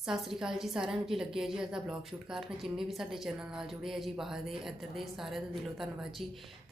ਸਤਿ ਸ੍ਰੀ ਅਕਾਲ ਜੀ, ਸਾਰਿਆਂ ਨੂੰ ਜੀ ਲੱਗੇ ਜੀ? ਅੱਜ ਦਾ ਬਲੌਗ ਸ਼ੂਟ ਕਰਨ ਜਿੰਨੇ ਵੀ ਸਾਡੇ ਚੈਨਲ ਨਾਲ ਜੁੜੇ ਆ ਜੀ, ਬਾਹਰ ਦੇ, ਇੱਧਰ ਦੇ, ਸਾਰਿਆਂ ਦਾ ਦਿਲੋਂ ਧੰਨਵਾਦ ਜੀ।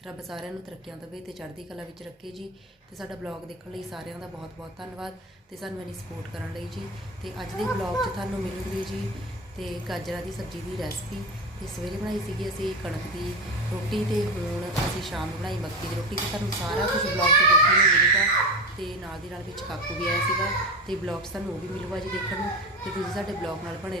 ਰੱਬ ਸਾਰਿਆਂ ਨੂੰ ਤਰੱਕੀਆਂ ਦੇਵੇ ਤੇ ਚੜ੍ਹਦੀ ਕਲਾ ਵਿੱਚ ਰੱਖੇ ਜੀ। ਤੇ ਸਾਡਾ ਬਲੌਗ ਦੇਖਣ ਲਈ ਸਾਰਿਆਂ ਦਾ ਬਹੁਤ-ਬਹੁਤ ਧੰਨਵਾਦ ਤੇ ਸਾਨੂੰ ਇੰਨੀ ਸਪੋਰਟ ਕਰਨ ਲਈ ਜੀ। ਤੇ ਅੱਜ ਦੇ ਬਲੌਗ 'ਚ ਤੁਹਾਨੂੰ ਮਿਲੂਗੀ ਜੀ ਤੇ ਗਾਜਰਾਂ ਦੀ ਸਬਜ਼ੀ ਦੀ ਰੈਸਪੀ ਤੇ ਸਵੇਰੇ ਬਣਾਈ ਸੀਗੀ ਅਸੀਂ ਕਣਕ ਦੀ ਰੋਟੀ ਤੇ ਹੁਣ ਅਸੀਂ ਸ਼ਾਮ ਨੂੰ ਬਣਾਈ ਮੱਕੀ ਦੀ ਰੋਟੀ। ਤੇ ਤੁਹਾਨੂੰ ਸਾਰਾ ਕੁਝ ਬਲੌਗ 'ਚ ਦੇਖਣ ਨੂੰ ਮਿਲੇਗਾ। ਤੇ ਨਾਲ ਦੀ ਨਾਲ ਵਿੱਚ ਕਾਕੂ ਵੀ ਆਇਆ ਸੀਗਾ ਤੇ ਬਲੌਗ ਸਾਨੂੰ ਉਹ ਵੀ ਮਿਲੂਗਾ ਜੀ ਦੇਖਣ ਨੂੰ। ਤੇ ਤੁਸੀਂ ਸਾਡੇ ਬਲੌਗ ਨਾਲ ਬਣੇ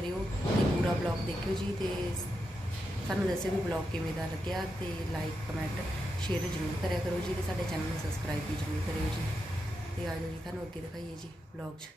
ਰਹੋ ਤੇ ਪੂਰਾ ਬਲੌਗ ਦੇਖਿਓ ਜੀ ਤੇ ਸਾਨੂੰ ਦੱਸਿਓ ਵੀ ਬਲੌਗ ਕਿਵੇਂ ਦਾ ਲੱਗਿਆ ਤੇ ਲਾਈਕ ਕਮੈਂਟ ਸ਼ੇਅਰ ਜ਼ਰੂਰ ਕਰਿਆ ਕਰੋ ਜੀ ਤੇ ਸਾਡੇ ਚੈਨਲ ਨੂੰ ਸਬਸਕ੍ਰਾਈਬ ਵੀ ਜ਼ਰੂਰ ਕਰਿਓ ਜੀ। ਤੇ ਆ ਜਾਓ ਜੀ, ਤੁਹਾਨੂੰ ਅੱਗੇ ਦਿਖਾਈਏ ਜੀ ਬਲੌਗ 'ਚ।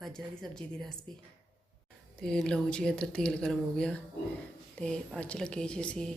ਗਾਜਰਾਂ ਦੀ ਸਬਜ਼ੀ ਦੀ ਰੈਸਪੀ ਤੇ ਲਓ ਜੀ, ਇੱਧਰ ਤੇਲ ਗਰਮ ਹੋ ਗਿਆ ਤੇ ਅੱਜ ਲੱਗੇ ਜੀ ਅਸੀਂ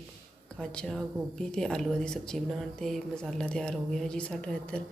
ਗਾਜਰਾਂ, ਗੋਭੀ ਤੇ ਆਲੂਆਂ ਦੀ ਸਬਜ਼ੀ ਬਣਾਉਣ ਤੇ ਮਸਾਲਾ ਤਿਆਰ ਹੋ ਗਿਆ ਜੀ ਸਾਡਾ ਇੱਧਰ।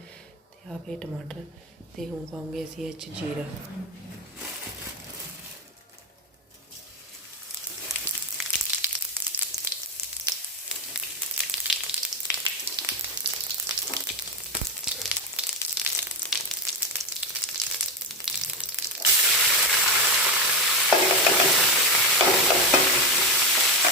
ਤੇ ਆਹ ਪਏ ਟਮਾਟਰ ਅਤੇ ਹੁਣ ਪਾਉਂਗੇ ਅਸੀਂ ਇਹ 'ਚ ਜੀਰਾ।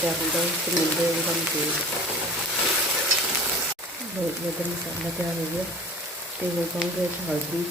ਸਾਡਾ ਹੁੰਦਾ ਤੇ ਮਿਲਦੇ ਹਾਂ ਤੁਹਾਨੂੰ ਤੇਲ ਬਹੁਤ ਵਧੀਆ ਮਸਾਲਾ ਤਿਆਰ ਹੋ ਗਿਆ। ਤੇ ਹੁਣ ਪਾਉਂਗੇ ਇਹ ਹਲਦੀ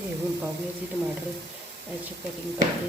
ਤੇ ਹੁਣ ਪਾਉਂਗੇ ਅਸੀਂ ਟਮਾਟਰ ਐਚ ਕਟਿੰਗ ਕਰਕੇ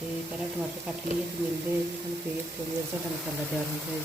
ਤੇ ਪਹਿਲਾਂ ਟਮਾਟਰ ਕੱਟ ਲਈਏ ਤੇ ਮਿਲਦੇ ਸਾਨੂੰ ਫੇਰ ਥੋੜੀ ਦੇਰ ਸਾਡਾ ਮਸਾਲਾ ਤਿਆਰ ਹੋ ਜਾਏਗਾ।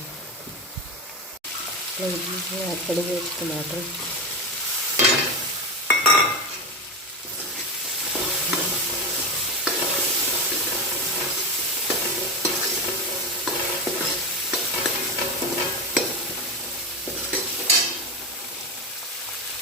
ਲਓ ਜੀ, ਇਹ ਐਡ ਵਿੱਚ ਟਮਾਟਰ।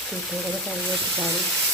ਤੇ ਥੋੜਾ ਜਿਹਾ ਪਾਣੀ ਵਿੱਚ ਪਾਣੀ ਮਸਾਲੇ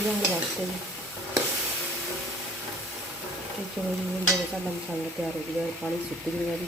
ਦੀ ਵਾਸਤੇ ਤੇ ਚਲੋ ਜੀ ਹੁਣ ਜਦੋਂ ਸਾਡਾ ਮਸਾਲਾ ਤਿਆਰ ਹੋ ਗਿਆ, ਪਾਣੀ ਸੁੱਕ ਗਿਆ ਜੀ,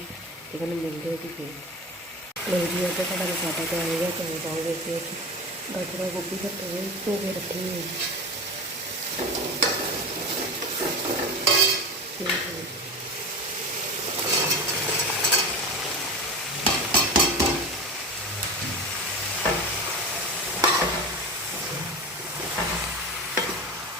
ਤੇ ਤੁਹਾਨੂੰ ਮਿਲਦੇ ਜੀ ਫੇਰ। ਲਓ ਜੀ ਅੱਧਾ ਸਾਡਾ ਮਸਾਲਾ ਤਿਆਰ ਹੋ ਗਿਆ ਤੇ ਪਾਉਂਗੇ ਤੇ ਗਾਜਰਾਂ, ਗੋਭੀ ਕੱਟੇ ਹੋਏ ਧੋ ਕੇ ਰੱਖੇ ਹੋਏ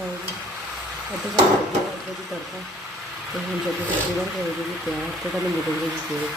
ਲਓ ਅੱਧੇ ਘੰਟੇ ਲੱਗੇ ਅੱਧੇ ਦੀ ਤੜਕਾ। ਤੇ ਹੁਣ ਜਦੋਂ ਸਬਜ਼ੀ ਬਣ ਕੇ ਹੋ ਜਾਊਗੀ ਤਿਆਰ ਤੇ ਤੁਹਾਨੂੰ ਮਿਲੂਗੀ ਜੀ ਸਵੇਰੇ।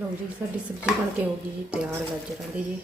ਲਓ ਜੀ, ਸਾਡੀ ਸਬਜ਼ੀ ਬਣ ਕੇ ਹੋ ਗਈ ਜੀ, ਤਿਆਰ ਗਾਜਰਾਂ ਦੀ ਜੀ।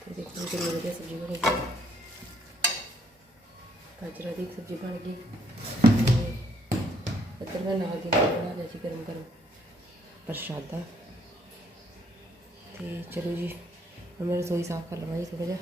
ਤੇ ਦੇਖੋ ਕਿੰਨੀ ਵਧੀਆ ਸਬਜ਼ੀ ਬਣੀ ਜੀ। ਗਾਜਰਾਂ ਦੀ ਸਬਜ਼ੀ ਬਣ ਗਈ। ਇੱਧਰ ਮੈਂ ਨਾਲ ਦੀ ਨਾਲ ਬਣਾ ਲਿਆ ਜੀ ਗਰਮ ਗਰਮ ਪ੍ਰਸ਼ਾਦਾ। ਤੇ ਚਲੋ ਜੀ, ਹੁਣ ਮੈਂ ਰਸੋਈ ਸਾਫ਼ ਕਰ ਲਵਾਂ ਜੀ ਥੋੜ੍ਹਾ ਜਿਹਾ।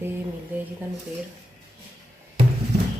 ਤੇ ਮਿਲਦੇ ਜੀ ਤੁਹਾਨੂੰ ਫੇਰ।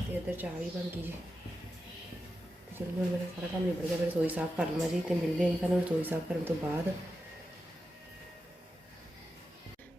ਤੇ ਇੱਧਰ ਚਾਹ ਵੀ ਬਣ ਗਈ ਜੀ। ਤੇ ਚਲੋ ਹੁਣ ਮੇਰਾ ਸਾਰਾ ਕੰਮ ਨਿਬੜ ਗਿਆ, ਮੈਂ ਰਸੋਈ ਸਾਫ਼ ਕਰ ਲਵਾਂ ਜੀ। ਤੇ ਮਿਲਦੇ ਆ ਜੀ ਤੁਹਾਨੂੰ ਰਸੋਈ ਸਾਫ਼ ਕਰਨ ਤੋਂ ਬਾਅਦ।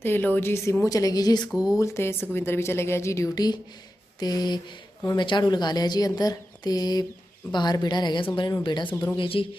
ਤੇ ਲੋ ਜੀ, ਸਿੰਮੂ ਚਲੇ ਗਈ ਜੀ ਸਕੂਲ ਤੇ ਸੁਖਵਿੰਦਰ ਵੀ ਚਲੇ ਗਿਆ ਜੀ ਡਿਊਟੀ। ਤੇ ਹੁਣ ਮੈਂ ਝਾੜੂ ਲਗਾ ਲਿਆ ਜੀ ਅੰਦਰ। ਤੇ ਬਾਹਰ ਬੇੜਾ ਰਹਿ ਗਿਆ ਸੁੰਬਰੇ ਨੂੰ, ਬੇੜਾ ਸੁੰਬਰੂਗੇ ਜੀ।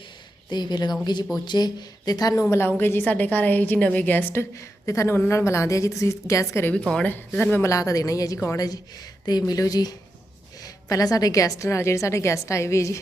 ਤੇ ਫਿਰ ਲਗਾਉਂਗੀ ਜੀ ਪੋਚੇ ਤੇ ਤੁਹਾਨੂੰ ਮਿਲਾਉਂਗੇ ਜੀ ਸਾਡੇ ਘਰ ਆਏ ਜੀ ਨਵੇਂ ਗੈਸਟ ਤੇ ਤੁਹਾਨੂੰ ਉਹਨਾਂ ਨਾਲ ਮਿਲਾਉਂਦੇ ਆ ਜੀ ਤੁਸੀਂ ਗੈਸ ਕਰੇ ਵੀ ਕੌਣ ਹੈ? ਤੇ ਤੁਹਾਨੂੰ ਮੈਂ ਮਿਲਾ ਤਾਂ ਦੇਣਾ ਹੀ ਹੈ ਜੀ ਕੌਣ ਹੈ ਜੀ? ਤੇ ਮਿਲੋ ਜੀ। ਪਹਿਲਾਂ ਸਾਡੇ ਗੈਸਟ ਨਾਲ ਜਿਹੜੇ ਸਾਡੇ ਗੈਸਟ ਆਏ ਵੀ ਜੀ।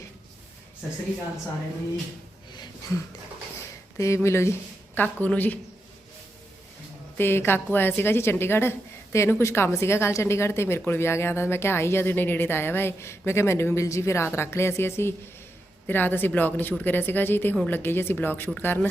ਸਤਿ ਸ੍ਰੀ ਅਕਾਲ ਸਾਰਿਆਂ ਨੂੰ ਜੀ। ਤੇ ਮਿਲੋ ਜੀ ਕਾਕੂ ਨੂੰ ਜੀ। ਤੇ ਕਾਕੂ ਆਇਆ ਸੀਗਾ ਜੀ ਚੰਡੀਗੜ੍ਹ ਤੇ ਇਹਨੂੰ ਕੁਝ ਕੰਮ ਸੀਗਾ ਕੱਲ ਚੰਡੀਗੜ੍ਹ ਤੇ ਮੇਰੇ ਕੋਲ ਵੀ ਆ ਗਿਆ ਤਾਂ ਮੈਂ ਕਿਹਾ ਆਈ ਜਦ ਇਹਨੇ ਨੇੜੇ ਤਾਂ ਆਇਆ ਵਾ ਇਹ। ਮੈਂ ਕਿਹਾ ਮੈਨੂੰ ਵੀ ਮਿਲ ਜੀ ਫਿਰ ਰਾਤ ਰੱਖ ਲਿਆ ਸੀ ਅਸੀਂ। ਤੇ ਰਾਤ ਅਸੀਂ ਬਲੌਗ ਨਹੀਂ ਸ਼ੂਟ ਕਰਿਆ ਸੀਗਾ ਜੀ ਤੇ ਹੁਣ ਲੱਗੇ ਜੀ ਅਸੀਂ ਬਲੌਗ ਸ਼ੂਟ ਕਰਨ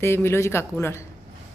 ਤੇ ਮਿਲੋ ਜੀ ਕਾਕੂ ਨਾਲ।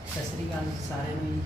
ਸਤਿ ਸ੍ਰੀ ਅਕਾਲ ਸਾਰਿਆਂ ਨੂੰ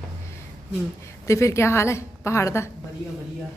ਜੀ। ਤੇ ਫਿਰ ਕੀ ਹਾਲ ਹੈ ਪਹਾੜ ਦਾ? ਵਧੀਆ ਵਧੀਆ।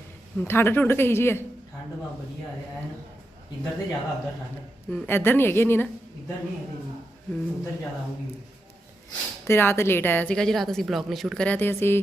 ਠੰਡ ਠੁੰਡ ਕਹੀ ਜੀ ਹੈ? ਠੰਡ ਵਾ ਵਧੀਆ ਹੈ ਐਨ ਇੱਧਰ ਤੇ ਜ਼ਿਆਦਾ ਉੱਧਰ ਠੰਡ। ਇੱਧਰ ਨਹੀਂ ਹੈਗੀ ਨਹੀਂ ਨਾ? ਇੱਧਰ ਨਹੀਂ ਹੈ। ਤੇ ਉੱਧਰ ਜ਼ਿਆਦਾ ਹੋਊਗੀ ਤੇ ਰਾਤ ਲੇਟ ਆਇਆ ਸੀਗਾ ਜੀ ਰਾਤ ਅਸੀਂ ਬਲੌਗ ਨਹੀਂ ਸ਼ੂਟ ਕਰਿਆ ਤੇ ਅਸੀਂ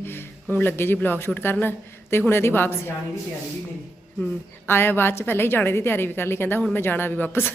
ਹੁਣ ਲੱਗੇ ਜੀ ਬਲੌਗ ਸ਼ੂਟ ਕਰਨ ਤੇ ਹੁਣ ਇਹਦੀ ਵਾਪਸ ਜਾਣੇ ਦੀ ਤਿਆਰੀ ਵੀ ਮੇਰੀ। ਹੂੰ। ਆਇਆ ਬਾਅਦ ਚ ਪਹਿਲਾਂ ਹੀ ਜਾਣੇ ਦੀ ਤਿਆਰੀ ਵੀ ਕਰ ਲਈ, ਕਹਿੰਦਾ ਹੁਣ ਮੈਂ ਜਾਣਾ ਵੀ ਵਾਪਸ।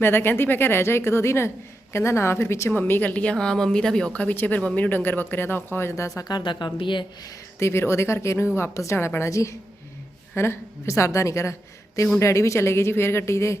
ਮੈਂ ਤਾਂ ਕਹਿੰਦੀ, ਮੈਂ ਕਿਹਾ ਰਹਿ ਜਾ ਇੱਕ ਦੋ ਦਿਨ। ਕਹਿੰਦਾ ਨਾ, ਫਿਰ ਪਿੱਛੇ ਮੰਮੀ ਇਕੱਲੀ ਆ। ਹਾਂ, ਮੰਮੀ ਦਾ ਵੀ ਔਖਾ ਪਿੱਛੇ, ਫਿਰ ਮੰਮੀ ਨੂੰ ਡੰਗਰ ਬੱਕਰਿਆਂ ਦਾ ਔਖਾ ਹੋ ਜਾਂਦਾ, ਸਾ ਘਰ ਦਾ ਕੰਮ ਵੀ ਹੈ। ਤੇ ਫਿਰ ਉਹਦੇ ਕਰਕੇ ਇਹਨੂੰ ਵਾਪਸ ਜਾਣਾ ਪੈਣਾ ਜੀ। ਹੈਨਾ? ਫਿਰ ਸਰਦਾ ਨਹੀਂ ਕਰਾ ਤੇ ਹੁਣ ਡੈਡੀ ਵੀ ਚਲੇ ਗਏ ਜੀ ਫੇਰ ਗੱਡੀ ਦੇ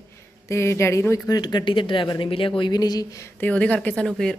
ਤੇ ਡੈਡੀ ਨੂੰ ਇੱਕ ਫਿਰ ਗੱਡੀ ਤੇ ਡਰਾਈਵਰ ਨਹੀਂ ਮਿਲਿਆ, ਕੋਈ ਵੀ ਨਹੀਂ ਜੀ। ਤੇ ਉਹਦੇ ਕਰਕੇ ਸਾਨੂੰ ਫਿਰ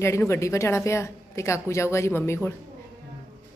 ਡੈਡੀ ਨੂੰ ਗੱਡੀ 'ਪਰ ਜਾਣਾ ਪਿਆ। ਤੇ ਕਾਕੂ ਜਾਊਗਾ ਜੀ ਮੰਮੀ ਕੋਲ।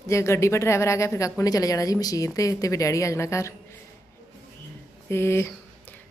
ਜੇ ਗੱਡੀ 'ਪਰ ਡਰਾਈਵਰ ਆ ਗਿਆ ਫਿਰ ਕਾਕੂ ਨੇ ਚਲੇ ਜਾਣਾ ਜੀ ਮਸ਼ੀਨ ਤੇ ਤੇ ਫਿਰ ਡੈਡੀ ਆ ਜਾਣਾ ਘਰ। ਤੇ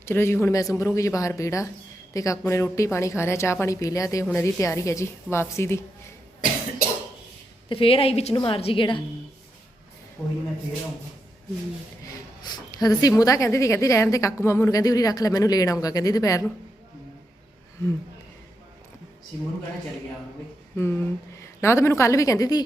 ਚਲੋ ਜੀ ਹੁਣ ਮੈਂ ਸੰਭਰੂਗੀ ਜੀ ਬਾਹਰ ਬੇੜਾ ਤੇ ਕਾਕੂ ਨੇ ਰੋਟੀ ਪਾਣੀ ਖਾ ਲਿਆ ਚਾਹ ਪਾਣੀ ਪੀ ਲਿਆ ਤੇ ਹੁਣ ਇਹਦੀ ਤਿਆਰੀ ਹੈ ਜੀ ਵਾਪਸੀ ਦੀ। ਤੇ ਫੇਰ ਆਈ ਵਿੱਚ ਨੂੰ ਮਾਰ ਜੀ ਗੇੜਾ। ਕੋਈ ਮੈਂ ਫੇਰ ਆਉਂਗਾ। ਹਾਂ ਸਿੰਮੂ ਤਾਂ ਕਹਿੰਦੀ ਸੀ ਕਹਿੰਦੀ ਰਹਿਣ ਦੇ ਕਾਕੂ ਮਾਮੂ ਨੂੰ ਕਹਿੰਦੀ ਉਰੀ ਰੱਖ ਲੈ ਮੈਨੂੰ ਲੈਣ ਆਉਂਗਾ ਕਹਿੰਦੀ ਦੁਪਹਿਰ ਨੂੰ। ਸਿਮੂ ਨੂੰ ਕਹਿਣਾ ਚੱਲ ਗਿਆ ਹੂੰ ਨਾ ਤਾਂ ਮੈਨੂੰ ਕੱਲ ਵੀ ਕਹਿੰਦੀ ਸੀ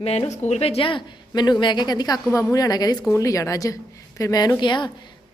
ਮੈਂ ਇਹਨੂੰ ਸਕੂਲ ਭੇਜਿਆ। ਮੈਨੂੰ ਮੈਂ ਕਿਹਾ ਕਹਿੰਦੀ ਕਾਕੂ ਮਾਮੂ ਨੇ ਆਣਾ ਕਹਿੰਦੀ ਸਕੂਲ ਨਹੀਂ ਜਾਣਾ ਅੱਜ। ਫਿਰ ਮੈਂ ਇਹਨੂੰ ਕਿਹਾ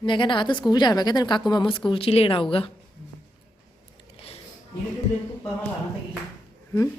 ਮੈਂ ਕਿਹਾ ਨਾ ਤੂੰ ਸਕੂਲ ਜਾ ਮੈਂ ਕਿਹਾ ਤੈਨੂੰ ਕਾਕੂ ਮਾਮੂ ਸਕੂਲ 'ਚ ਹੀ ਲੈਣ ਆਊਗਾ। ਇਹਨੇ ਤੇ ਦਿਨ ਧੁੱਪਾਂ ਹੂੰ?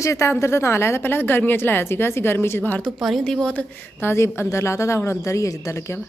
'ਚ ਤਾਂ ਅੰਦਰ ਤਾਂ ਤਾਂ ਲਾਇਆ ਤਾਂ ਪਹਿਲਾਂ ਗਰਮੀਆਂ 'ਚ ਲਾਇਆ ਸੀਗਾ ਅਸੀਂ ਗਰਮੀ 'ਚ ਬਾਹਰ ਧੁੱਪਾਂ ਨਹੀਂ ਹੁੰਦੀ ਬਹੁਤ ਤਾਂ ਅਸੀਂ ਅੰਦਰ ਲਾਤਾ ਤਾਂ ਹੁਣ ਅੰਦਰ ਹੀ ਹੈ ਜਿੱਦਾਂ ਲੱਗਿਆ ਵਾ।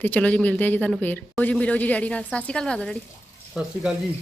ਤੇ ਚਲੋ ਜੀ ਮਿਲਦੇ ਆ ਜੀ ਤੁਹਾਨੂੰ ਫੇਰ। ਉਹ ਜੀ ਮਿਲੋ ਜੀ ਡੈਡੀ ਨਾਲ। ਸਤਿ ਸ਼੍ਰੀ ਅਕਾਲ ਬੁਲਾ ਦਿਓ ਡੈਡੀ। ਸਤਿ ਸ਼੍ਰੀ ਅਕਾਲ ਜੀ।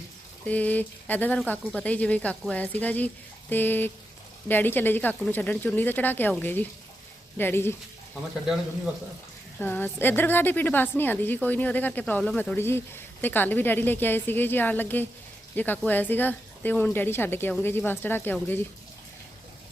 ਤੇ ਐਦਾਂ ਤੁਹਾਨੂੰ ਕਾਕੂ ਪਤਾ ਹੀ ਜਿਵੇਂ ਕਾਕੂ ਆਇਆ ਸੀਗਾ ਜੀ ਤੇ ਡੈਡੀ ਚੱਲੇ ਜੀ ਕਾਕੂ ਨੂੰ ਛੱਡਣ ਚੁੰਨੀ ਤਾਂ ਚੜਾ ਕੇ ਆਉਂਗੇ ਜੀ ਡੈਡੀ ਜੀ। ਹਾਂ ਮੈਂ ਛੱਡਿਆ ਨੂੰ ਜੁਨੀ ਬਸ। ਹਾਂ ਇੱਧਰ ਸਾਡੇ ਪਿੰਡ ਬੱਸ ਨਹੀਂ ਆਉਂਦੀ ਜੀ ਕੋਈ ਨਹੀਂ ਉਹਦੇ ਕਰਕੇ ਪ੍ਰੋਬਲਮ ਹੈ ਥੋੜੀ ਜੀ। ਤੇ ਕੱਲ ਵੀ ਡੈਡੀ ਲੈ ਕੇ ਆਏ ਸੀਗੇ ਜੀ ਆਣ ਲੱਗੇ ਜੇ ਕਾਕੂ ਆਇਆ ਸੀਗਾ ਤੇ ਹੁਣ ਡੈਡੀ ਛੱਡ ਕੇ ਆਉਂਗੇ ਜੀ ਬੱਸ ਚੜਾ ਕੇ ਆਉਂਗੇ ਜੀ।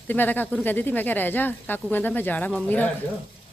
ਤੇ ਮੈਂ ਤਾਂ ਕਾਕੂ ਨੂੰ ਕਹਿੰਦੀ ਸੀ ਮੈਂ ਕਿਹਾ ਰਹਿ ਜਾ ਕਾਕੂ ਕਹਿੰਦਾ ਮੈਂ ਜਾਣਾ ਮੰਮੀ ਨਾਲ।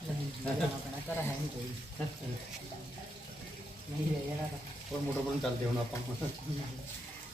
ਨਹੀਂ ਕੋਈ ਨਹੀਂ ਰਹਿ ਜਾਣਾ ਤਾਂ। ਹੋਰ ਮੋਟਰ ਬਣ ਚੱਲਦੇ ਹੁਣ ਆਪਾਂ।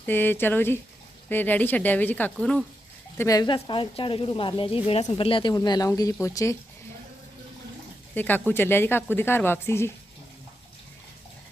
ਤੇ ਚਲੋ ਜੀ ਫਿਰ ਡੈਡੀ ਛੱਡਿਆ ਵੀ ਜੀ ਕਾਕੂ ਨੂੰ। ਤੇ ਮੈਂ ਵੀ ਬਸ ਝਾੜੂ ਝੂੜੂ ਮਾਰ ਲਿਆ ਜੀ ਵਿਹੜਾ ਸੰਭਰ ਲਿਆ ਤੇ ਹੁਣ ਮੈਂ ਲਾਉਂਗੀ ਜੀ ਪੋਚੇ। ਤੇ ਕਾਕੂ ਚੱਲਿਆ ਜੀ ਕਾਕੂ ਦੀ ਘਰ ਵਾਪਸੀ ਜੀ।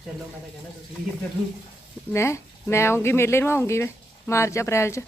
ਚਲੋ ਮੈਂ ਤਾਂ ਕਹਿੰਦਾ ਤੁਸੀਂ ਵੀ ਇੱਧਰ ਨੂੰ। ਮੈਂ ਮੈਂ ਆਉਂਗੀ ਮੇਲੇ ਨੂੰ ਆਉਂਗੀ ਮੈਂ ਮਾਰਚ ਅਪ੍ਰੈਲ ਚ।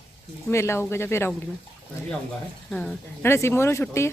ਮੇਲਾ ਆਊਗਾ ਜਾਂ ਫਿਰ ਆਉਂਗੀ ਮੈਂ। ਮੈਂ ਵੀ ਆਉਂਗਾ ਹੈ। ਨਾਲੇ ਸਿਮੂ ਨੂੰ ਛੁੱਟੀ ਹੈ।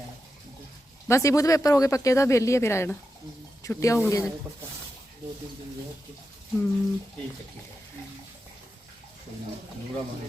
ਆ ਬਸ ਸਿਮੂ ਦੇ ਪੇਪਰ ਹੋ ਗਏ ਪੱਕੇ ਤਾਂ ਬੇਲੀ ਆ ਫਿਰ ਆ ਜਾਣਾ। ਛੁੱਟੀਆਂ ਹੋਣਗੀਆਂ ਜੀ। ਦੋ ਤਿੰਨ ਦਿਨ ਦੇ ਹੱਥੇ ਹੂੰ। ਠੀਕ ਹੈ ਠੀਕ ਹੈ। ਨੂਰਾ ਮਾਰੇ।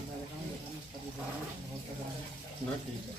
ਨਾ ਠੀਕ ਹੈ।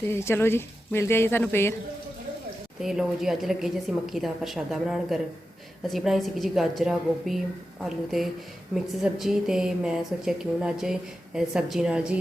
ਤੇ ਚਲੋ ਜੀ ਮਿਲਦੇ ਆ ਜੀ ਤੁਹਾਨੂੰ ਫੇਰ। ਤੇ ਲੋ ਜੀ ਅੱਜ ਲੱਗੇ ਜੀ ਅਸੀਂ ਮੱਕੀ ਦਾ ਪ੍ਰਸ਼ਾਦਾ ਬਣਾਉਣ ਕਰ ਅਸੀਂ ਬਣਾਈ ਸੀ ਜੀ ਗਾਜਰਾ ਗੋਭੀ ਆਲੂ ਤੇ ਮਿਕਸ ਸਬਜ਼ੀ ਤੇ ਮੈਂ ਸੋਚਿਆ ਕਿਉਂ ਨਾ ਅੱਜ ਸਬਜ਼ੀ ਨਾਲ ਜੀ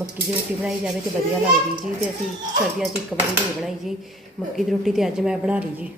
ਮੱਕੀ ਦੀ ਰੋਟੀ ਬਣਾਈ ਜਾਵੇ ਤੇ ਵਧੀਆ ਲੱਗਦੀ ਜੀ। ਤੇ ਅਸੀਂ ਸਰਦੀਆਂ 'ਚ ਇੱਕ ਵਾਰੀ ਨਹੀਂ ਬਣਾਈ ਜੀ। ਮੱਕੀ ਦੀ ਰੋਟੀ ਤੇ ਅੱਜ ਮੈਂ ਬਣਾ ਲਈ ਜੀ।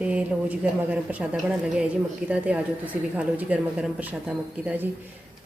ਤੇ ਲੋ ਜੀ ਗਰਮਾ ਗਰਮ ਪ੍ਰਸ਼ਾਦਾ ਬਣਨ ਲੱਗਿਆ ਜੀ ਮੱਕੀ ਦਾ ਤੇ ਆਜੋ ਤੁਸੀਂ ਵੀ ਖਾ ਲਓ ਜੀ ਗਰਮਾ ਗਰਮ ਪ੍ਰਸ਼ਾਦਾ ਮੱਕੀ ਦਾ ਜੀ।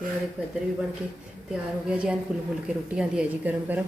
ਤੇ ਆ ਦੇਖੋ ਇੱਧਰ ਵੀ ਬਣ ਕੇ ਤਿਆਰ ਹੋ ਗਿਆ ਜੀ। ਐਨ ਫੁੱਲ ਫੁੱਲ ਕੇ ਰੋਟੀ ਆਂਦੀ ਹੈ ਜੀ ਗਰਮ ਗਰਮ।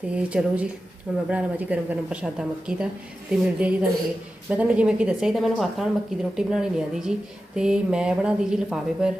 ਤੇ ਚਲੋ ਜੀ, ਹੁਣ ਮੈਂ ਬਣਾ ਲਵਾਂ ਜੀ ਗਰਮ ਗਰਮ ਪ੍ਰਸ਼ਾਦਾ ਮੱਕੀ ਦਾ। ਤੇ ਮਿਲਦੇ ਆ ਜੀ ਤੁਹਾਨੂੰ ਫਿਰ। ਮੈਂ ਤੁਹਾਨੂੰ ਜਿਵੇਂ ਕਿ ਦੱਸਿਆ ਸੀ ਤਾਂ ਮੈਨੂੰ ਹੱਥ ਨਾਲ ਮੱਕੀ ਦੀ ਰੋਟੀ ਬਣਾਉਣੀ ਨਹੀਂ ਆਉਂਦੀ ਜੀ। ਤੇ ਮੈਂ ਬਣਾਉਂਦੀ ਜੀ ਲਿਫਾਫੇ ਪਰ।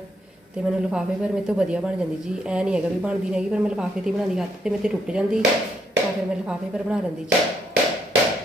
ਤੇ ਮੈਨੂੰ ਲਿਫਾਫੇ ਪਰ ਮੇਰੇ ਤੋਂ ਵਧੀਆ ਬਣ ਜਾਂਦੀ ਜੀ। ਐ ਨਹੀਂ ਹੈਗਾ ਵੀ ਬਣਦੀ ਨਹੀਂ ਹੈਗੀ, ਪਰ ਮੈਂ ਲਿਫਾਫੇ ਤੇ ਹੀ ਬਣਾਉਂਦੀ, ਹੱਥ ਤੇ ਮੇਰੇ ਤੇ ਟੁੱਟ ਜਾਂਦੀ। ਤਾਂ ਫਿਰ ਮੈਂ ਲਿਫਾਫੇ ਪਰ ਬਣਾ ਲੈਂਦੀ ਜੀ।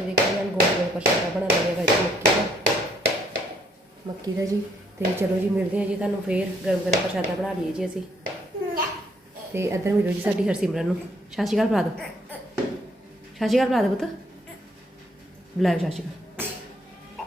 ਤੇ ਦੇਖੋ ਮੈਂ ਗੋਲ ਗੋਲ ਪ੍ਰਸ਼ਾਦਾ ਬਣਾ ਲਿਆ ਜੀ ਮੱਕੀ ਦਾ। ਮੱਕੀ ਦਾ ਜੀ। ਤੇ ਚਲੋ ਜੀ, ਮਿਲਦੇ ਹਾਂ ਜੀ ਤੁਹਾਨੂੰ ਫੇਰ। ਗਰਮ ਗਰਮ ਪ੍ਰਸ਼ਾਦਾ ਬਣਾ ਲਈਏ ਜੀ ਅਸੀਂ। ਤੇ ਇੱਧਰ ਮਿਲੋ ਜੀ ਸਾਡੀ ਹਰਸਿਮਰਨ ਨੂੰ। ਸਤਿ ਸ਼੍ਰੀ ਅਕਾਲ ਬੁਲਾ ਦਿਓ ਸਤਿ ਸ਼੍ਰੀ ਅਕਾਲ ਬੁਲਾ ਦਿਓ ਪੁੱਤ। ਬੁਲਾਓ ਸਤਿ ਸ਼੍ਰੀ ਅਕਾਲ।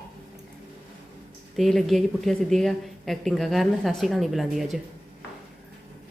ਤੇ ਲੱਗਿਆ ਜੀ ਪੁੱਠਿਆ ਸਿੱਧੀਆਂ ਐਕਟਿੰਗਾਂ ਕਰਨ। ਸਤਿ ਸ਼੍ਰੀ ਅਕਾਲ ਨਹੀਂ ਬੁਲਾਉਂਦੀ ਅੱਜ।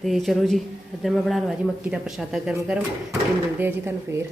ਤੇ ਚਲੋ ਜੀ, ਇੱਧਰ ਮੈਂ ਬਣਾ ਲਵਾਂ ਜੀ ਮੱਕੀ ਦਾ ਪ੍ਰਸ਼ਾਦਾ ਗਰਮ ਗਰਮ। ਤੇ ਮਿਲਦੇ ਆ ਜੀ ਤੁਹਾਨੂੰ ਫੇਰ।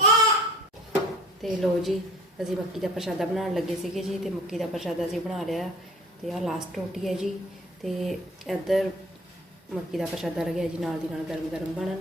ਤੇ ਲੋ ਜੀ ਅਸੀਂ ਮੱਕੀ ਦਾ ਪ੍ਰਸ਼ਾਦਾ ਬਣਾਉਣ ਲੱਗੇ ਸੀਗੇ ਜੀ ਤੇ ਮੱਕੀ ਦਾ ਪ੍ਰਸ਼ਾਦਾ ਅਸੀਂ ਬਣਾ ਲਿਆ ਤੇ ਆਹ ਲਾਸਟ ਰੋਟੀ ਹੈ ਜੀ ਤੇ ਇੱਧਰ ਮੱਕੀ ਦਾ ਪ੍ਰਸ਼ਾਦਾ ਲੱਗਿਆ ਜੀ ਨਾਲ ਦੀ ਨਾਲ ਗਰਮ ਗਰਮ ਬਣਨ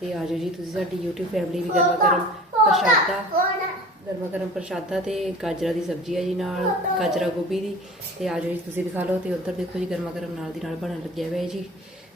ਤੇ ਆਜੋ ਜੀ ਤੁਸੀਂ ਸਾਡੀ YouTube ਫੈਮਿਲੀ ਵੀ ਗਰਮਾ ਗਰਮ ਪ੍ਰਸ਼ਾਦਾ, ਗਰਮਾ ਗਰਮ ਪ੍ਰਸ਼ਾਦਾ ਤੇ ਗਾਜਰਾਂ ਦੀ ਸਬਜ਼ੀ ਹੈ ਜੀ ਨਾਲ, ਗਾਜਰਾ ਗੋਭੀ ਦੀ ਤੇ ਆਜੋ ਜੀ ਤੁਸੀਂ ਦਿਖਾ ਲਓ ਤੇ ਉੱਧਰ ਦੇਖੋ ਜੀ ਗਰਮਾ ਗਰਮ ਨਾਲ ਦੀ ਨਾਲ ਬਣਨ ਲੱਗਿਆ ਹੋਇਆ ਜੀ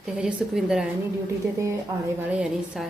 ਤੇ ਹਜੇ ਸੁਖਵਿੰਦਰ ਆਇਆ ਨਹੀਂ ਡਿਊਟੀ ਤੇ ਤੇ ਆਲੇ ਵਾਲੇ ਹੈ ਨਹੀਂ ਸਾ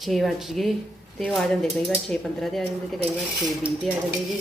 6 ਵੱਜ ਗਏ। ਤੇ ਉਹ ਆ ਜਾਂਦੇ ਕਈ ਵਾਰ 6:15 ਤੇ ਆ ਜਾਂਦੇ ਤੇ ਕਈ ਵਾਰ 6:20 ਤੇ ਆ ਜਾਂਦੇ ਜੀ।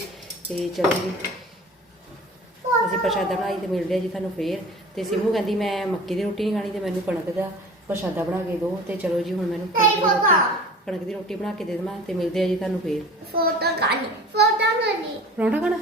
ਤੇ ਚਲੋ ਜੀ ਅਸੀਂ ਪ੍ਰਸ਼ਾਦਾ ਬਣਾਈ ਤੇ ਮਿਲਦੇ ਆ ਜੀ ਤੁਹਾਨੂੰ ਫੇਰ। ਤੇ ਸਿੰਮੂ ਕਹਿੰਦੀ ਮੈਂ ਮੱਕੀ ਦੀ ਰੋਟੀ ਨਹੀਂ ਖਾਣੀ ਤੇ ਮੈਨੂੰ ਕਣਕ ਦਾ ਪ੍ਰਸ਼ਾਦਾ ਬਣਾ ਕੇ ਦਿਓ ਤੇ ਚਲੋ ਜੀ ਹੁਣ ਮੈਨੂੰ ਕਣਕ ਦੀ ਰੋਟੀ ਕਣਕ ਦੀ ਰੋਟੀ ਬਣਾ ਕੇ ਦੇ ਦੇਵਾਂ ਤੇ ਮਿਲਦੇ ਆ ਜੀ ਤੁਹਾਨੂੰ ਫੇਰ। ਫੋਟੋ ਕਾਣੀ ਫੋਟੋ ਕਾਣੀ ਪਰੌਂਠਾ ਖਾਣਾ?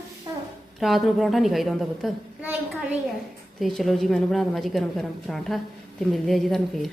ਰਾਤ ਨੂੰ ਪਰੌਂਠਾ ਨਹੀਂ ਖਾਈਦਾ ਹੁੰਦਾ ਪੁੱਤ। ਨਹੀਂ ਖਾਣੀ ਹੈ ਤੇ ਚਲੋ ਜੀ ਮੈਨੂੰ ਬਣਾ ਦੇਵਾਂ ਜੀ ਗਰਮ ਗਰਮ ਪਰਾਂਠਾ ਤੇ ਮਿਲਦੇ ਆ ਜੀ ਤੁਹਾਨੂੰ ਫੇਰ।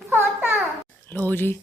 ਫੋਟੋ। ਲੋ ਜੀ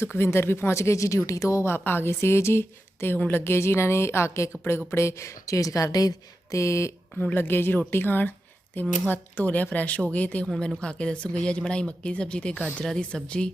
ਸੁਖਵਿੰਦਰ ਵੀ ਪਹੁੰਚ ਗਏ ਜੀ ਡਿਊਟੀ ਤੋਂ ਉਹ ਆ- ਗਏ ਸੀਗੇ ਜੀ ਤੇ ਹੁਣ ਲੱਗੇ ਜੀ ਇਹਨਾਂ ਨੇ ਆ ਕੇ ਕੱਪੜੇ ਕੁਪੜੇ ਚੇਂਜ ਕਰ ਲਏ ਤੇ ਹੁਣ ਲੱਗੇ ਜੀ ਰੋਟੀ ਖਾਣ ਤੇ ਮੂੰਹ ਹੱਥ ਧੋ ਲਿਆ ਫਰੈਸ਼ ਹੋ ਗਏ ਤੇ ਹੁਣ ਮੈਨੂੰ ਖਾ ਕੇ ਦੱਸੂਗੇ ਜੀ ਅੱਜ ਬਣਾਈ ਮੱਕੀ ਦੀ ਸਬਜ਼ੀ ਤੇ ਗਾਜਰਾਂ ਦੀ ਸਬਜ਼ੀ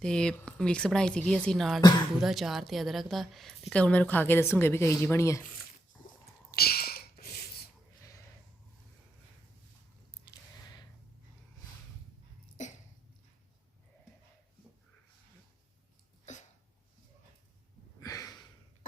ਤੇ ਮਿਕਸ ਬਣਾਈ ਸੀਗੀ ਅਸੀਂ ਨਾਲ ਨਿੰਬੂ ਦਾ, ਚਾਰ ਤੇ ਅਦਰਕ ਦਾ ਤੇ ਹੁਣ ਮੈਨੂੰ ਖਾ ਕੇ ਦੱਸੂਗੇ ਵੀ ਕਈ ਜੀ ਬਣੀ ਹੈ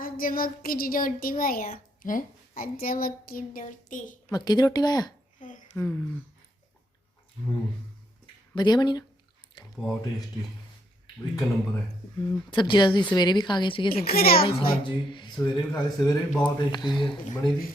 ਅੱਜ ਮੱਕੀ ਦੀ ਰੋਟੀ ਪਾਇਆ। ਹੈ? ਅੱਜ ਮੱਕੀ ਦੀ ਰੋਟੀ। ਮੱਕੀ ਦੀ ਰੋਟੀ ਪਾਇਆ? ਹੂੰ। ਹੂੰ। ਵਧੀਆ ਬਣੀ ਨਾ? ਬਹੁਤ ਟੇਸਟੀ ਇੱਕ ਨੰਬਰ ਹੈ। ਸਬਜ਼ੀ ਦਾ ਤੁਸੀਂ ਸਵੇਰੇ ਵੀ ਖਾ ਗਏ ਸੀਗੇ ਸਬਜ਼ੀ ਦਾ ਸੀ ਹਾਂਜੀ ਸਵੇਰੇ ਵੀ ਖਾ ਕੇ ਸਵੇਰੇ ਵੀ ਬਹੁਤ ਟੇਸਟੀ ਹੈ ਬਣੀ ਦੀ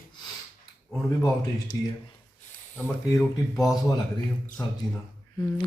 ਹੁਣ ਵੀ ਬਹੁਤ ਟੇਸਟੀ ਹੈ। ਮੱਕੀ ਦੀ ਰੋਟੀ ਬਹੁਤ ਸਵਾਦ ਲੱਗ ਰਹੀ ਹੈ ਸਬਜ਼ੀ ਨਾਲ।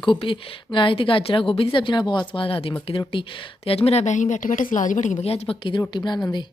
ਗੋਭੀ ਗਾਏ ਦੀ ਗਾਜਰਾਂ ਗੋਭੀ ਦੀ ਸਬਜ਼ੀ ਨਾਲ ਬਹੁਤ ਸਵਾਦ ਲੱਗਦੀ ਮੱਕੀ ਦੀ ਰੋਟੀ। ਤੇ ਅੱਜ ਮੇਰਾ ਵੈਸੇ ਹੀ ਬੈਠੇ ਬੈਠੇ ਸਲਾਦ ਬਣ ਗਈ ਮੈਂ ਕਿਹਾ ਅੱਜ ਮੱਕੀ ਦੀ ਰੋਟੀ ਬਣਾ ਲੈਂਦੇ।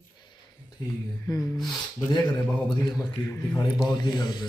ਠੀਕ ਹੈ। ਹੂੰ ਵਧੀਆ ਕਰਿਆ ਬਹੁਤ ਵਧੀਆ ਮੱਕੀ ਦੀ ਰੋਟੀ ਖਾਣੀ ਬਹੁਤ ਜੀ ਕਰਦਾ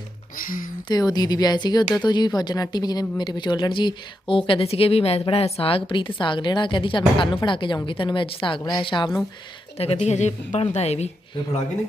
ਤੇ ਉਹ ਦੀਦੀ ਵੀ ਆਏ ਸੀਗੇ ਉਧਰ ਤੋਂ ਜੀ ਫੌਜਨ ਆਂਟੀ ਵੀ ਜਿਹਨੇ ਮੇਰੇ ਵਿਚੋਲਣ ਜੀ ਉਹ ਕਹਿੰਦੇ ਸੀਗੇ ਵੀ ਮੈਂ ਬਣਾਇਆ ਸਾਗ ਪ੍ਰੀਤ ਸਾਗ ਲੈਣਾ ਕਹਿੰਦੀ ਚੱਲ ਮੈਂ ਕੱਲ ਨੂੰ ਫੜਾ ਕੇ ਜਾਊਂਗੀ ਤੈਨੂੰ ਮੈਂ ਅੱਜ ਸਾਗ ਬਣਾਇਆ ਸ਼ਾਮ ਨੂੰ। ਤਾਂ ਕਹਿੰਦੀ ਹਜੇ ਬਣਦਾ ਏ ਵੀ। ਤੇ ਫੜਾ ਕੇ ਨਹੀਂ?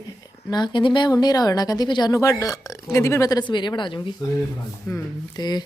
ਨਾ ਕਹਿੰਦੀ ਮੈਂ ਹੁਣ ਜਾਣਾ ਕਹਿੰਦੀ ਫਿਰ ਜਾਨੂੰ ਵੱਡ ਕਹਿੰਦੀ ਫਿਰ ਮੈਂ ਤੇਰੇ ਸਵੇਰੇ ਫੜਾ ਜਾਊਂਗੀ। ਸਵੇਰੇ ਫੜਾ ਜੀ ਹੂੰ ਤੇ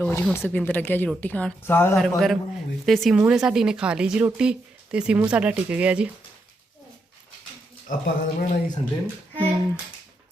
ਲੋ ਜੀ ਹੁਣ ਸੁਖਵਿੰਦਰ ਲੱਗਿਆ ਜੀ ਰੋਟੀ ਖਾਣ ਸਾਗ ਗਰਮ ਗਰਮ। ਤੇ ਸਿਮੂ ਨੇ ਸਾਡੀ ਨੇ ਖਾ ਲਈ ਜੀ ਰੋਟੀ ਤੇ ਸਿਮੂ ਸਾਡਾ ਟਿਕ ਗਿਆ ਜੀ। ਆਪਾਂ ਕਦੋਂ ਬਣਾਉਣਾ ਜੀ ਸੰਡੇ ਨੂੰ?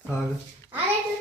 ਸਾਗ। ਤੂੰ।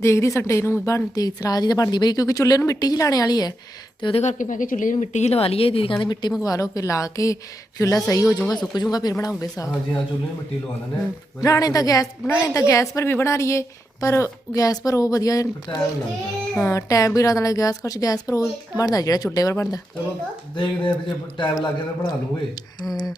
ਦੇਖਦੀ ਸੰਡੇ ਨੂੰ ਬਣ ਤੇ ਸਰਾਜ ਦੀ ਤਾਂ ਬਣਦੀ ਪਈ ਕਿਉਂਕਿ ਚੁੱਲ੍ਹੇ ਨੂੰ ਮਿੱਟੀ ਜੀ ਲਾਣੇ ਵਾਲੀ ਹੈ। ਤੇ ਉਹਦੇ ਕਰਕੇ ਮੈਂ ਕਿਹਾ ਚੁੱਲ੍ਹੇ ਨੂੰ ਮਿੱਟੀ ਜੀ ਲਵਾ ਲਈਏ ਦੀਦੀ ਕਹਿੰਦੇ ਮਿੱਟੀ ਮੰਗਵਾ ਲਓ ਫਿਰ ਲਾ ਕੇ ਚੁੱਲ੍ਹਾ ਸਹੀ ਹੋ ਜਾਊਗਾ ਸੁੱਕ ਜਾਊਗਾ ਫਿਰ ਬਣਾਉਂਗੇ ਸਾਗ। ਹਾਂਜੀ ਹਾਂ ਚੁੱਲ੍ਹੇ 'ਤੇ ਮਿੱਟੀ ਲਵਾ ਲੈਣੇ ਬਣਾਣੇ ਤਾਂ ਗੈਸ ਬਣਾਣੇ ਤਾਂ ਗੈਸ ਪਰ ਵੀ ਬਣਾ ਲਈਏ। ਪਰ ਗੈਸ ਪਰ ਉਹ ਵਧੀਆ ਟਾਈਮ ਲੱਗਦਾ। ਹਾਂ ਟਾਈਮ ਵੀ ਰਾਤ ਨਾਲ ਗੈਸ ਖਰਚ ਗੈਸ ਪਰ ਉਹ ਬਣਦਾ ਜਿਹੜਾ ਚੁੱਲ੍ਹੇ ਪਰ ਬਣਦਾ। ਚਲੋ ਦੇਖਦੇ ਆ ਜੇ ਟਾਈਮ ਲੱਗ ਗਿਆ ਤਾਂ ਬਣਾ ਲੂਗੇ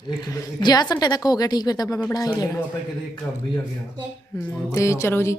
ਇੱਕ ਇੱਕ ਜੇ ਆਹ ਘੰਟੇ ਤੱਕ ਹੋ ਗਿਆ ਠੀਕ ਫਿਰ ਤਾਂ ਮੈਂ ਬਣਾ ਹੀ ਸੰਡੇ ਲਿਆ ਨੂੰ ਆਪਾਂ ਕਿਤੇ ਇੱਕ ਕੰਮ ਵੀ ਆ ਗਿਆ। ਹਮ, ਤੇ ਚਲੋ ਜੀ।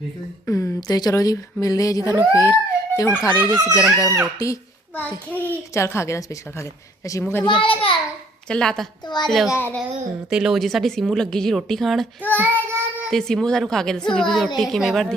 ਠੀਕ ਹੈ ਜੀ। ਹਮ, ਤੇ ਚਲੋ ਜੀ ਮਿਲਦੇ ਆ ਜੀ ਤੁਹਾਨੂੰ ਫੇਰ। ਤੇ ਹੁਣ ਖਾ ਲਈ ਜੀ ਅਸੀਂ ਗਰਮ ਗਰਮ ਰੋਟੀ। ਬਾਕੀ ਚੱਲ ਖਾ ਕੇ ਦਾ ਸਪੈਸ਼ਲ ਖਾ ਕੇ। ਤੇ ਸ਼ਿਮੂ ਕਹਿੰਦੀ ਚੱਲ- ਵਾਲੇ ਕਰ। ਚੱਲ ਲਾਤਾ ਤੁਹਾਡੇ ਲਓ। ਕਰ। ਹਮ, ਤੇ ਲੋ ਜੀ ਸਾਡੀ ਸਿਮੂ ਲੱਗੀ ਜੀ ਰੋਟੀ ਖਾਣ। ਤੇ ਸਿਮੂ ਸਾਨੂੰ ਖਾ ਕੇ ਦੱਸੂਗੀ ਵੀ ਰੋਟੀ ਕਿਵੇਂ ਬਣਦੀ।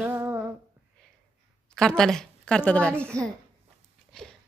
ਕਰਤਾ ਲੈ ਕਰਤਾ ਦੁਬਾਰਾ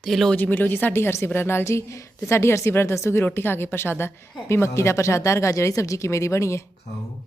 ਤੇ ਲੋ ਜੀ ਮਿਲੋ ਜੀ ਸਾਡੀ ਹਰਸਿਮਰਨ ਨਾਲ ਜੀ। ਤੇ ਸਾਡੀ ਹਰਸਿਮਰਨ ਦੱਸੂਗੀ ਰੋਟੀ ਖਾ ਕੇ ਪ੍ਰਸ਼ਾਦਾ ਵੀ ਮੱਕੀ ਦਾ ਪ੍ਰਸ਼ਾਦਾ ਔਰ ਗਾਜਰ ਦੀ ਸਬਜ਼ੀ ਕਿਵੇਂ ਦੀ ਬਣੀ ਹੈ। ਖਾਓ।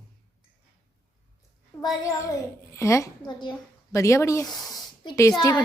ਵਧੀਆ ਹੋਈ ਹੈ? ਵਧੀਆ। ਵਧੀਆ ਬਣੀ ਹੈ? ਟੇਸਟੀ ਬਣ।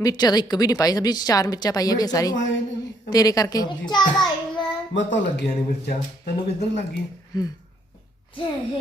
ਮਿਰਚਾਂ ਤਾਂ ਇੱਕ ਵੀ ਨਹੀਂ ਪਾਈ ਸਬਜ਼ੀ ਚ ਚਾਰ ਮਿਰਚਾਂ ਪਾਈਆਂ ਵੀ ਸਾਰੀ। ਤੇਰੇ ਕਰਕੇ। ਚਾਹ ਆਈ ਮੈਂ। ਮੈਂ ਤਾਂ ਲੱਗਿਆ ਨਹੀਂ ਮਿਰਚਾਂ। ਤੈਨੂੰ ਕਿੱਧਰ ਲੱਗੀ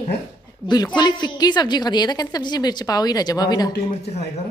ਹੈ? ਬਿਲਕੁਲ ਹੀ ਫਿੱਕੀ ਸਬਜ਼ੀ ਖਾਦੀ ਇਹ ਤਾਂ ਕਹਿੰਦੀ ਸਬਜ਼ੀ 'ਚ ਮਿਰਚ ਪਾਓ ਹੀ ਨਾ ਜਮਾ ਵੀ ਨਾ। ਮੋਟੀ ਮਿਰਚ ਖਾਏ ਕਰ।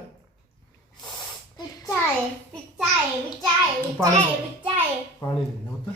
ਪਾਣੀ ਨਾ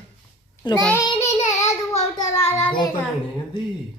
ਲੋ ਨਹੀਂ ਨਹੀਂ ਲੈਣਾ ਤੂੰ ਲਾ ਬਹੁਤ ਲੈਣੇ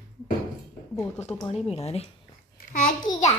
ਬੋਤਲ ਤੋਂ ਪਾਣੀ ਪੀਣਾ ਇਹਨੇ। ਹੈ ਕੀ ਗਾ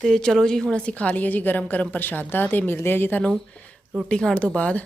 ਤੇ ਚਲੋ ਜੀ ਹੁਣ ਅਸੀਂ ਖਾ ਲਈਏ ਜੀ ਗਰਮ ਗਰਮ ਪ੍ਰਸ਼ਾਦਾ ਤੇ ਮਿਲਦੇ ਆ ਜੀ ਤੁਹਾਨੂੰ ਰੋਟੀ ਖਾਣ ਤੋਂ ਬਾਅਦ।